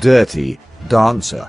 dirty, dancer.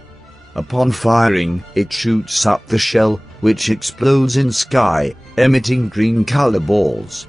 Upon firing, it shoots up the shell, which explodes in sky, emitting green color balls.